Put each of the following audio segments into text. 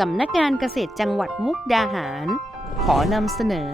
สำนักงานเกษตรจังหวัดมุกดาหาร ขอนำเสนอ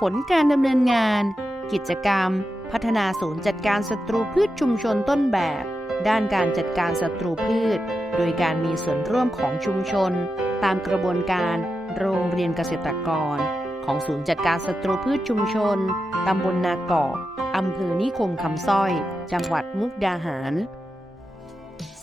ผลการดำเนินงาน กิจกรรม พัฒนาศูนย์จัดการศัตรูพืชชุมชนต้นแบบ ด้านการจัดการศัตรูพืช โดยการมีส่วนร่วมของชุมชน ตามกระบวนการโรงเรียนเกษตรกร ของศูนย์จัดการศัตรูพืชชุมชนตำบลนากอกอำเภอนิคมคำสร้อย จังหวัดมุกดาหาร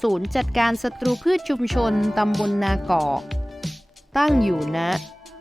ศูนย์จัดการศัตรูพืชชุมชนตำบลนากอก ตั้งอยู่ณ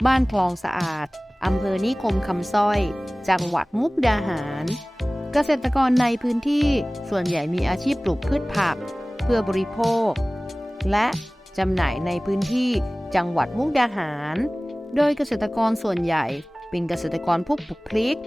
บ้านคลองสะอาด อำเภอนิคมคำสร้อย จังหวัดมุกดาหาร เกษตรกรในพื้นที่ส่วนใหญ่มีอาชีพปลูกพืชผัก เพื่อบริโภค และจำหน่ายในพื้นที่จังหวัดมุกดาหาร โดยเกษตรกรส่วนใหญ่เป็นเกษตรกรผู้ปลูกพริก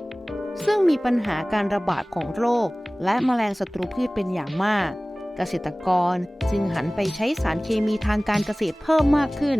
ซึ่งมีปัญหาการระบาดของโรค และแมลงศัตรูพืชเป็นอย่างมาก เกษตรกรจึงหันไปใช้สารเคมีทางการเกษตรเพิ่มมากขึ้น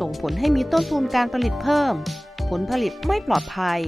ส่งผลให้มีต้นทุนการผลิตเพิ่ม ผลผลิตไม่ปลอดภัย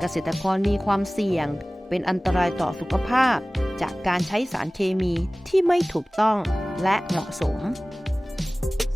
เกษตรกรมีความเสี่ยง เป็นอันตรายต่อสุขภาพ จากการใช้สารเคมีที่ไม่ถูกต้องและเหมาะสม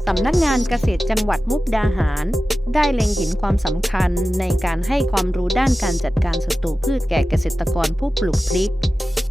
สำนักงานเกษตรจังหวัดมุกดาหาร ได้เล็งเห็นความสำคัญในการให้ความรู้ด้านการจัดการศัตรูพืชแก่เกษตรกรผู้ปลูกพริก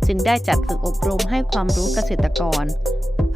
จึงได้จัดฝึกอบรมให้ความรู้เกษตรกร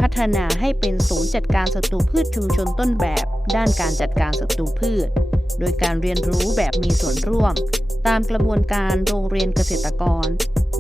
พัฒนาให้เป็นศูนย์จัดการศัตรูพืชชุมชนต้นแบบ ด้านการจัดการศัตรูพืช โดยการเรียนรู้แบบมีส่วนร่วม ตามกระบวนการโรงเรียนเกษตรกร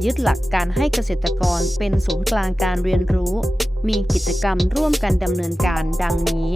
ยึดหลักการให้เกษตรกรเป็นศูนย์กลางการเรียนรู้ มีกิจกรรมร่วมกันดำเนินการดังนี้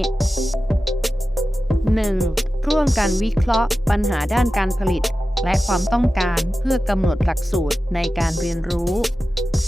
1. ร่วมกันวิเคราะห์ ปัญหาด้านการผลิต และความต้องการเพื่อกำหนดหลักสูตรในการเรียนรู้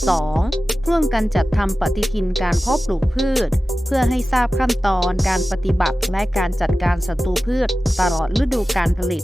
2. ร่วมกันจัดทำปฏิทินการเพาะปลูกพืช เพื่อให้ทราบขั้นตอนการปฏิบัติและการจัดการศัตรูพืชตลอดฤดูการผลิต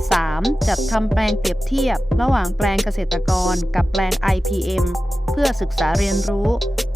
3. จัดทำแปลงเปรียบเทียบ ระหว่างแปลงเกษตรกรกับแปลง IPM เพื่อศึกษาเรียนรู้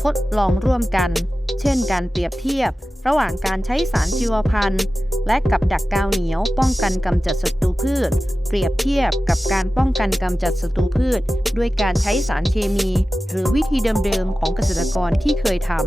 ทดลองร่วมกัน เช่นการเปรียบเทียบ ระหว่างการใช้สารชีวพันธุ์ และกับดักกาวเหนียว ป้องกันกำจัดศัตรูพืช เปรียบเทียบกับการป้องกันกำจัดศัตรูพืช ด้วยการใช้สารเคมี หรือวิธีเดิมๆของเกษตรกรที่เคยทำ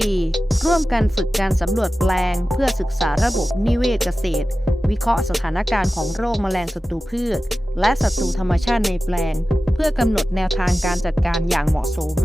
4. ร่วมกันฝึกการสำรวจแปลง เพื่อศึกษาระบบนิเวศเกษตร วิเคราะห์สถานการณ์ของโรคแมลงศัตรูพืช และศัตรูธรรมชาติในแปลง เพื่อกำหนดแนวทางการจัดการอย่างเหมาะสม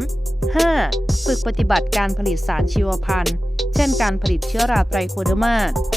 5. ฝึกปฏิบัติการผลิตสารชีวพันธุ์ เช่นการผลิตเชื้อราไตรโคเดอร์มา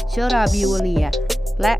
เชื้อราบิวเรีย และ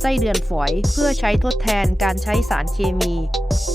ไส้เดือนฝอยเพื่อใช้ทดแทนการใช้สารเคมี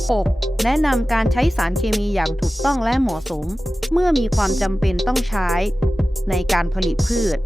6. แนะนำการใช้สารเคมีอย่างถูกต้องและเหมาะสม เมื่อมีความจำเป็นต้องใช้ ในการผลิตพืช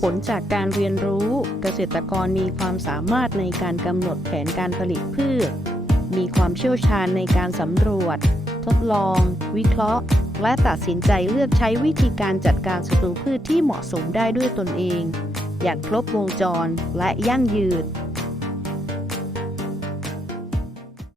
ผลจากการเรียนรู้เกษตรกรมีความสามารถในการกำหนดแผนการผลิตพืช มีความเชี่ยวชาญในการสำรวจ ทดลอง วิเคราะห์ และตัดสินใจเลือกใช้วิธีการจัดการศัตรูพืชที่เหมาะสมได้ด้วยตนเอง อย่างครบวงจรและยั่งยืน